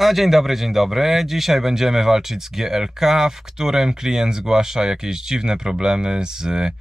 A dzień dobry, dzień dobry. Dzisiaj będziemy walczyć z GLK, w którym klient zgłasza jakieś dziwne problemy z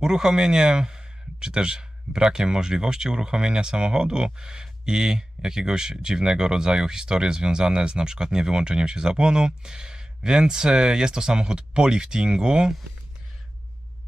uruchomieniem, czy też brakiem możliwości uruchomienia samochodu i jakiegoś dziwnego rodzaju historie związane z na przykład niewyłączeniem się zapłonu. Więc e, jest to samochód po liftingu.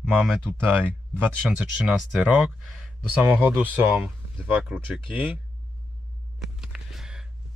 Mamy tutaj 2013 rok. Do samochodu są dwa kluczyki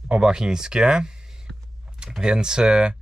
oba chińskie. Więc e,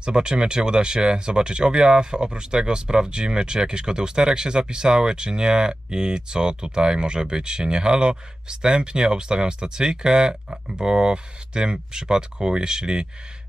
zobaczymy, czy uda się zobaczyć objaw. Oprócz tego sprawdzimy, czy jakieś kody usterek się zapisały, czy nie i co tutaj może być nie halo. Wstępnie obstawiam stacyjkę, bo w tym przypadku, jeśli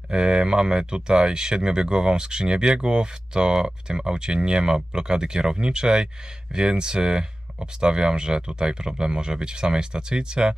e, mamy tutaj siedmiobiegową skrzynię biegów, to w tym aucie nie ma blokady kierowniczej, więc e, obstawiam, że tutaj problem może być w samej stacyjce.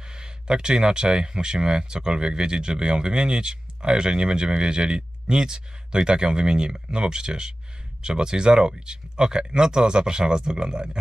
Tak czy inaczej, musimy cokolwiek wiedzieć, żeby ją wymienić, a jeżeli nie będziemy wiedzieli nic, to i tak ją wymienimy. No bo przecież trzeba coś zarobić. Ok, no to zapraszam Was do oglądania.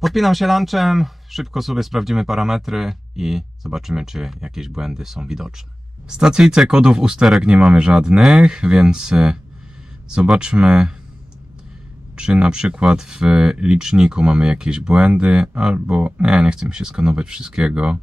Podpinam się lunchem, szybko sobie sprawdzimy parametry i zobaczymy, czy jakieś błędy są widoczne. W stacyjce kodów usterek nie mamy żadnych, więc y, zobaczmy, czy na przykład w liczniku mamy jakieś błędy, albo nie, nie mi się skanować wszystkiego,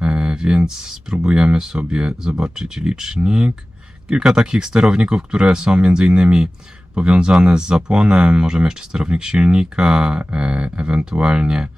e, więc spróbujemy sobie zobaczyć licznik. Kilka takich sterowników, które są między innymi powiązane z zapłonem, możemy jeszcze sterownik silnika, e, ewentualnie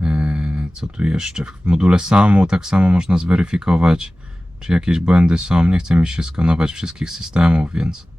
e, co tu jeszcze, w module SAMU tak samo można zweryfikować, czy jakieś błędy są. Nie chcę mi się skanować wszystkich systemów, więc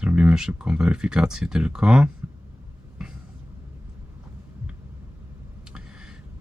Zrobimy szybką weryfikację tylko.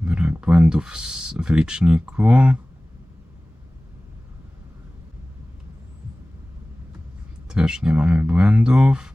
Brak błędów w liczniku. Też nie mamy błędów.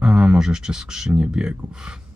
A może jeszcze skrzynię biegów.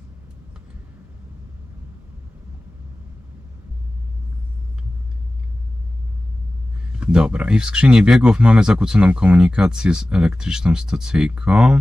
Dobra, i w skrzyni biegów mamy zakłóconą komunikację z elektryczną stacyjką.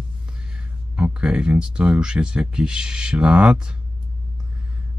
Ok, więc to już jest jakiś ślad,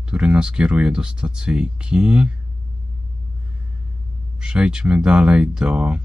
który nas kieruje do stacyjki. Przejdźmy dalej do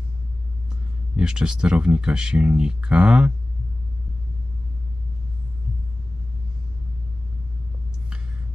jeszcze sterownika silnika.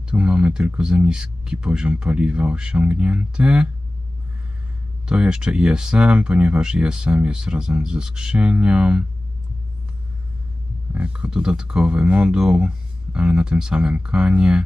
Tu mamy tylko za niski poziom paliwa osiągnięty. To jeszcze ISM, ponieważ ISM jest razem ze skrzynią jako dodatkowy moduł, ale na tym samym kanie.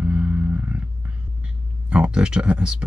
Ym, O, to jeszcze ESP.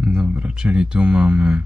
Dobra, czyli tu mamy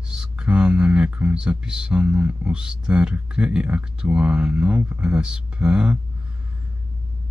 skanem jakąś zapisaną usterkę i aktualną w LSP,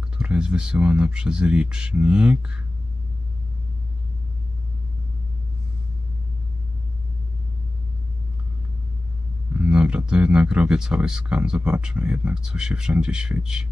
która jest wysyłana przez licznik. Dobra, to jednak robię cały skan. Zobaczmy jednak, co się wszędzie świeci.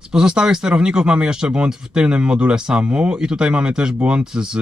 Z pozostałych sterowników mamy jeszcze błąd w tylnym module SAMU i tutaj mamy też błąd z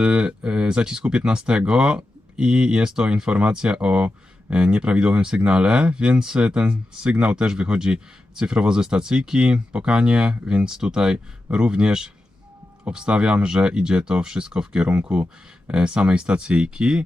y, zacisku 15 i jest to informacja o y, nieprawidłowym sygnale, więc y, ten sygnał też wychodzi cyfrowo ze stacyjki, pokanie, więc tutaj również obstawiam, że idzie to wszystko w kierunku e, samej stacyjki.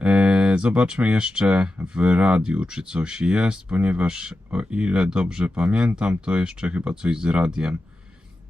E, Zobaczmy jeszcze w radiu, czy coś jest, ponieważ o ile dobrze pamiętam, to jeszcze chyba coś z radiem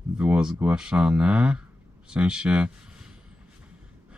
było zgłaszane. W sensie,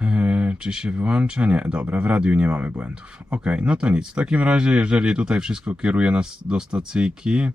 e, czy się wyłącza? Nie, dobra, w radiu nie mamy błędów. Ok, no to nic. W takim razie, jeżeli tutaj wszystko kieruje nas do stacyjki,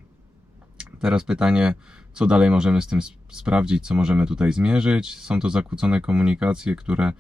teraz pytanie, co dalej możemy z tym sp- sprawdzić, co możemy tutaj zmierzyć. Są to zakłócone komunikacje, które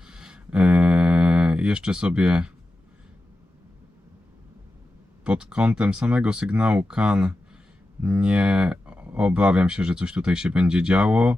e, jeszcze sobie pod kątem samego sygnału CAN nie obawiam się, że coś tutaj się będzie działo.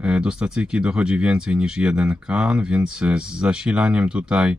E, Do stacyjki dochodzi więcej niż jeden CAN, więc z zasilaniem tutaj,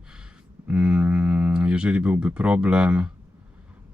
mm, jeżeli byłby problem,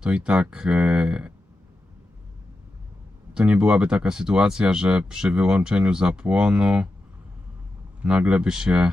to i tak e, to nie byłaby taka sytuacja, że przy wyłączeniu zapłonu nagle by się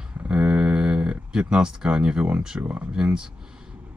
yy, 15 nie wyłączyła, więc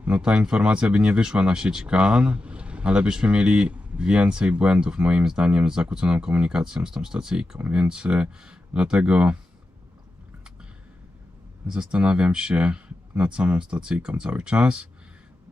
no ta informacja by nie wyszła na sieć CAN, ale byśmy mieli więcej błędów moim zdaniem z zakłóconą komunikacją z tą stacyjką, więc yy, dlatego zastanawiam się nad samą stacyjką cały czas.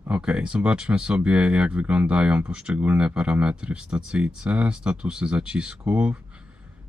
Ok, zobaczmy sobie jak wyglądają poszczególne parametry w stacyjce, statusy zacisków,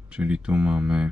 czyli tu mamy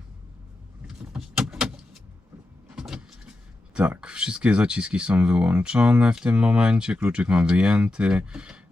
tak, wszystkie zaciski są wyłączone w tym momencie, kluczyk mam wyjęty.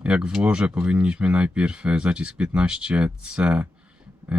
Jak włożę powinniśmy najpierw e, zacisk 15C yy,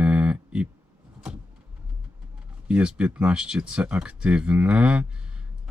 i jest 15C aktywny.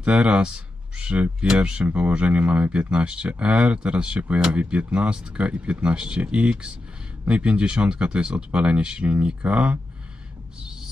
Teraz przy pierwszym położeniu mamy 15R, teraz się pojawi 15 i 15X. No i 50 to jest odpalenie silnika.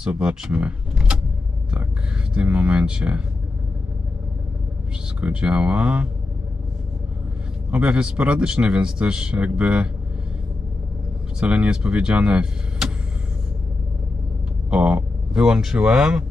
Zobaczmy. Tak, w tym momencie wszystko działa. Objaw jest sporadyczny, więc też jakby wcale nie jest powiedziane. O, wyłączyłem.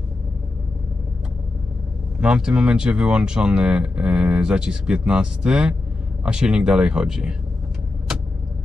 Mam w tym momencie wyłączony y, zacisk 15, a silnik dalej chodzi.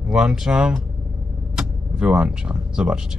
Włączam, wyłączam. Zobaczcie.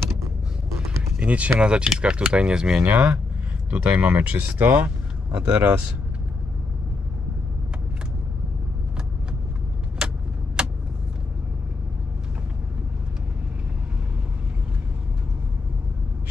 I nic się na zaciskach tutaj nie zmienia. Tutaj mamy czysto, a teraz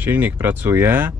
silnik pracuje.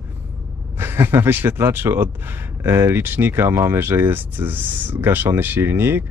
Na wyświetlaczu od e, licznika mamy, że jest zgaszony silnik.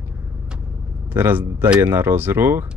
Teraz daję na rozruch.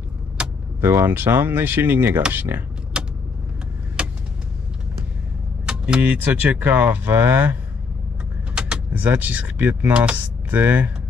Wyłączam, no i silnik nie gaśnie. I co ciekawe, zacisk 15.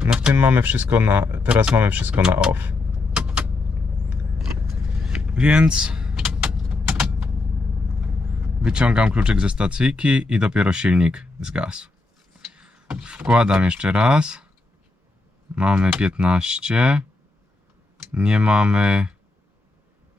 No w tym mamy wszystko na. Teraz mamy wszystko na off. Więc wyciągam kluczyk ze stacyjki i dopiero silnik zgasł. Wkładam jeszcze raz. Mamy 15. Nie mamy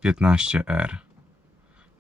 15R.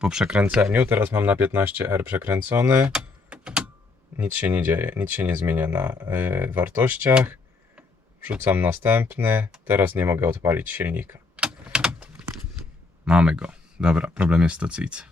Po przekręceniu, teraz mam na 15R przekręcony. Nic się nie dzieje, nic się nie zmienia na y, wartościach. Wrzucam następny. Teraz nie mogę odpalić silnika. Mamy go. Dobra, problem jest w stacyjce.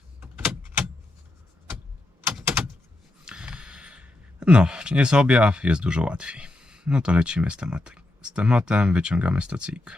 No, jest objaw, jest dużo łatwiej. No to lecimy z tematem. Z tematem wyciągamy stacyjkę.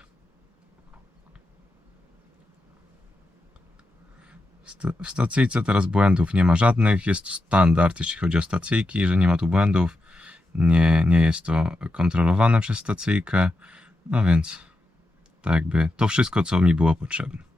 W stacyjce teraz błędów nie ma żadnych. Jest to standard, jeśli chodzi o stacyjki, że nie ma tu błędów. Nie, nie jest to kontrolowane przez stacyjkę. No więc, tak jakby to wszystko, co mi było potrzebne.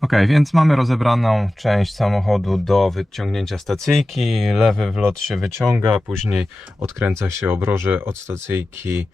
Ok, więc mamy rozebraną część samochodu do wyciągnięcia stacyjki. Lewy wlot się wyciąga, później odkręca się obroże od stacyjki,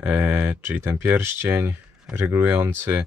e, czyli ten pierścień regulujący.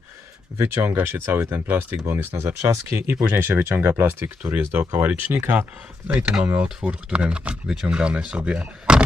Wyciąga się cały ten plastik, bo on jest na zatrzaski, i później się wyciąga plastik, który jest dookoła licznika. No i tu mamy otwór, którym wyciągamy sobie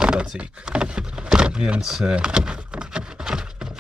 stacyjkę. Więc e,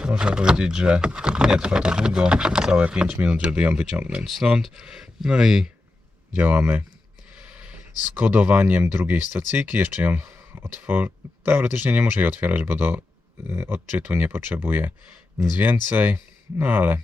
można powiedzieć, że nie trwa to długo, całe 5 minut, żeby ją wyciągnąć stąd. No i działamy z kodowaniem drugiej stacyjki. Jeszcze ją otworzę. Teoretycznie nie muszę jej otwierać, bo do y, odczytu nie potrzebuję nic więcej. No ale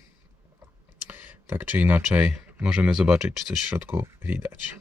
tak czy inaczej możemy zobaczyć, czy coś w środku widać.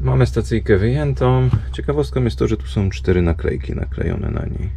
Mamy stacyjkę wyjętą. Ciekawostką jest to, że tu są cztery naklejki naklejone na niej.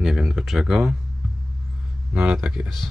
Nie wiem dlaczego. No ale tak jest.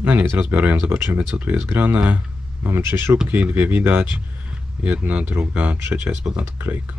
No nic, rozbiorę ją, zobaczymy co tu jest grane. Mamy trzy śrubki, dwie widać. Jedna, druga, trzecia jest pod nadklejką.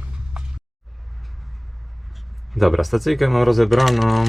Dobra, stacyjkę mam rozebraną.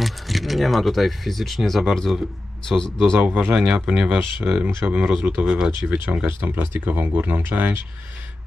Nie ma tutaj fizycznie za bardzo co do zauważenia, ponieważ e, musiałbym rozlutowywać i wyciągać tą plastikową górną część.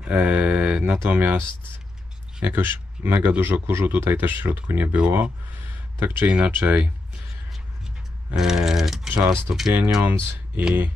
E, natomiast jakoś mega dużo kurzu tutaj też w środku nie było. Tak czy inaczej, e, czas to pieniądz i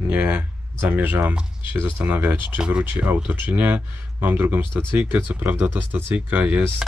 nie zamierzam się zastanawiać, czy wróci auto, czy nie. Mam drugą stacyjkę. Co prawda, ta stacyjka jest.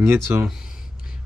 Nieco.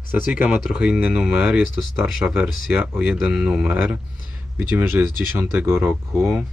Stacyjka ma trochę inny numer, jest to starsza wersja o jeden numer. Widzimy, że jest 10 roku.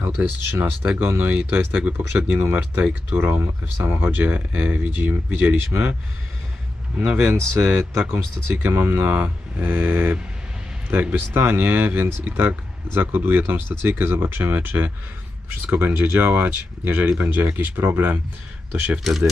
Auto jest 13, no i to jest jakby poprzedni numer tej, którą w samochodzie e, widzi, widzieliśmy. No więc e, taką stacyjkę mam na tak jakby stanie, więc i tak zakoduję tą stacyjkę, zobaczymy czy wszystko będzie działać. Jeżeli będzie jakiś problem, to się wtedy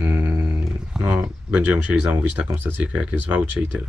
mm, no, będziemy musieli zamówić taką stacyjkę jak jest w aucie i tyle.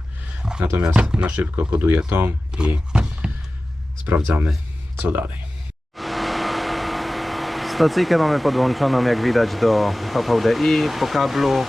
Natomiast na szybko koduję tą i sprawdzamy co dalej. Stacyjkę mamy podłączoną jak widać do VVDI po kablu, e,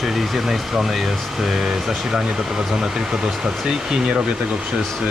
czyli z jednej strony jest e, zasilanie doprowadzone tylko do stacyjki. Nie robię tego przez e,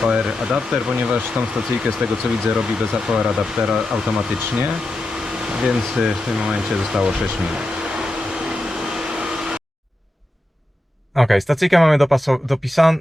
power adapter, ponieważ tą stacyjkę z tego co widzę robi bez power adaptera automatycznie, więc w tym momencie zostało 6 minut. Ok, stacyjkę mamy dopisaną.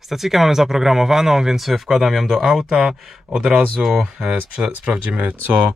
Stacyjkę mamy zaprogramowaną, więc wkładam ją do auta. Od razu e, spra- sprawdzimy, co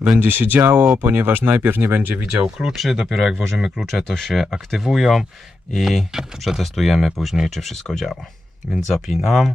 będzie się działo, ponieważ najpierw nie będzie widział kluczy. Dopiero jak włożymy klucze, to się aktywują i przetestujemy później, czy wszystko działa. Więc zapinam.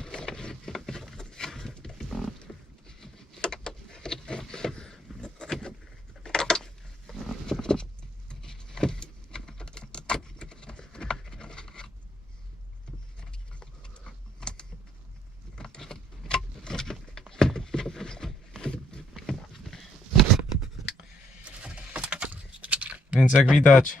Więc jak widać.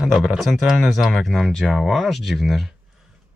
No dobra, centralny zamek nam działa. Aż dziwne,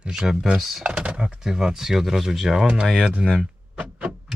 że bez aktywacji od razu działa. Na jednym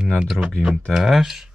i na drugim też.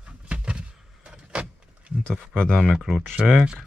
No to wkładamy kluczyk.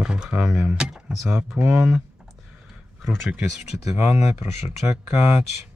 Uruchamiam zapłon. Kluczyk jest wczytywany, proszę czekać.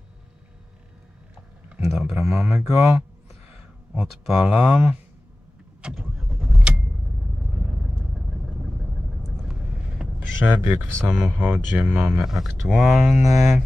Dobra, mamy go. Odpalam. Przebieg w samochodzie mamy aktualny.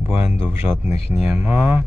Błędów żadnych nie ma.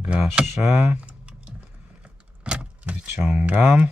Gaszę. Wyciągam.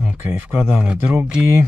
Ok, wkładamy drugi.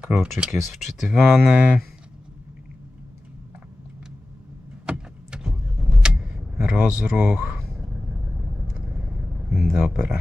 Kluczyk jest wczytywany. Rozruch. Dobra.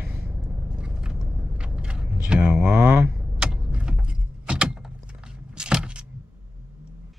Działa.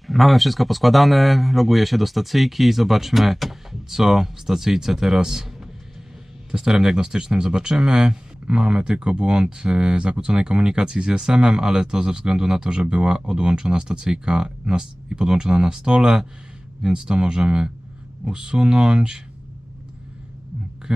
Mamy wszystko poskładane, loguję się do stacyjki, zobaczmy co w stacyjce teraz testerem diagnostycznym zobaczymy. Mamy tylko błąd y, zakłóconej komunikacji z GSM-em, ale to ze względu na to, że była odłączona stacyjka i podłączona na stole, więc to możemy usunąć. OK.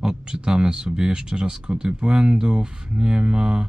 Odczytamy sobie jeszcze raz kody błędów. Nie ma.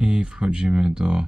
I wchodzimy do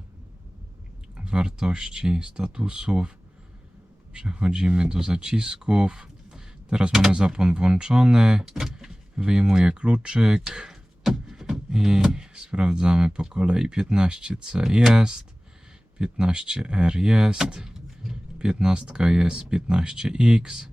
wartości statusów. Przechodzimy do zacisków. Teraz mamy zapłon włączony. Wyjmuję kluczyk i sprawdzamy po kolei. 15C jest, 15R jest, 15 jest 15X.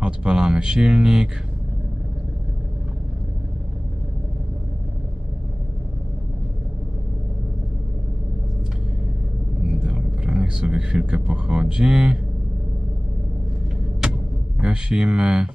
Odpalamy silnik. Dobra, niech sobie chwilkę pochodzi. Gasimy.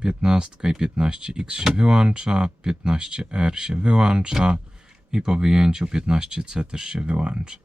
15 i 15X się wyłącza, 15R się wyłącza i po wyjęciu 15C też się wyłącza.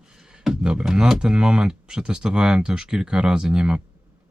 Dobra, na ten moment przetestowałem to już kilka razy, nie ma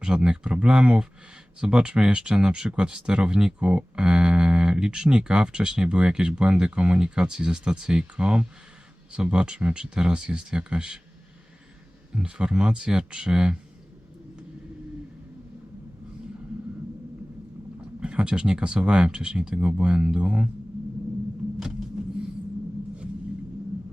żadnych problemów. Zobaczmy jeszcze na przykład w sterowniku e, licznika. Wcześniej były jakieś błędy komunikacji ze stacyjką. Zobaczmy, czy teraz jest jakaś informacja, czy Chociaż nie kasowałem wcześniej tego błędu.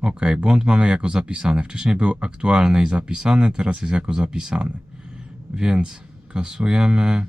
Ok, błąd mamy jako zapisany. Wcześniej był aktualny i zapisany, teraz jest jako zapisany. Więc kasujemy.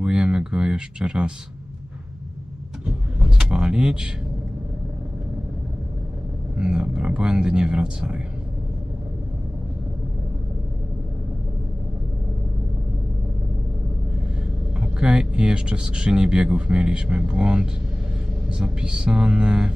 Spróbujemy go jeszcze raz odpalić. Dobra, błędy nie wracają. Ok, i jeszcze w skrzyni biegów mieliśmy błąd zapisany.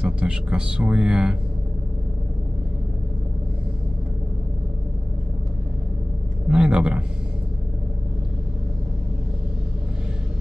To też kasuję. No i dobra.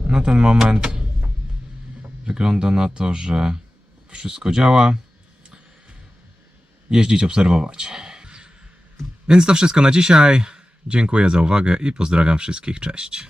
Na ten moment wygląda na to, że wszystko działa. Jeździć, obserwować. Więc to wszystko na dzisiaj. Dziękuję za uwagę i pozdrawiam wszystkich. Cześć.